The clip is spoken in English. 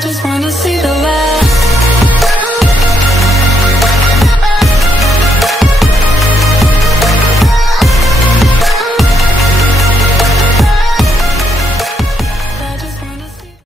just wanna